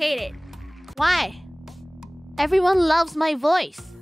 hate it. Why? Everyone loves my voice.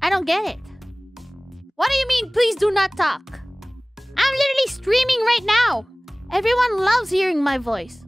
I don't get it. What do you mean, please do not talk? I'm literally streaming right now. Everyone loves hearing my voice.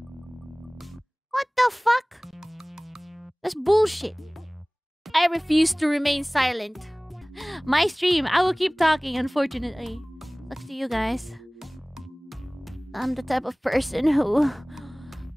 What the fuck? That's bullshit. I refuse to remain silent. My stream, I will keep talking, unfortunately. Sucks to you guys. I'm the type of person who,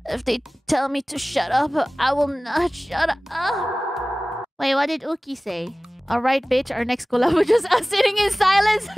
if they tell me to shut up, I will not shut up. Wait, what did Uki say? Alright, bitch, our next collab was just us sitting in silence.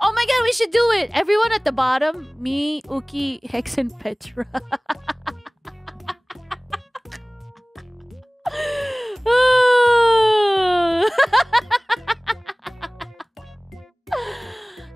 oh my god, we should do it. Everyone at the bottom, me, Uki, Hex, and Petra.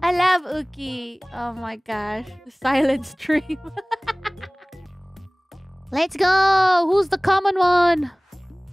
I love Uki. Oh my gosh. Silent stream. Let's go. Who's the common one?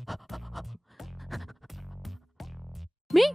Me?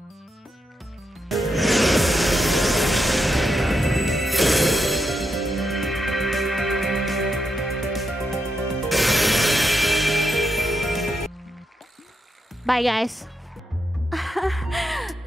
Bye, guys.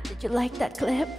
Did you like that clip?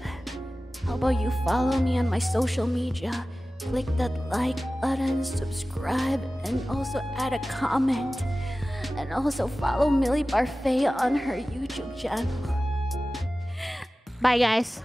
How about you follow me on my social media? Click that like button, subscribe, and also add a comment. And also follow Millie Parfait on her YouTube channel. Bye, guys.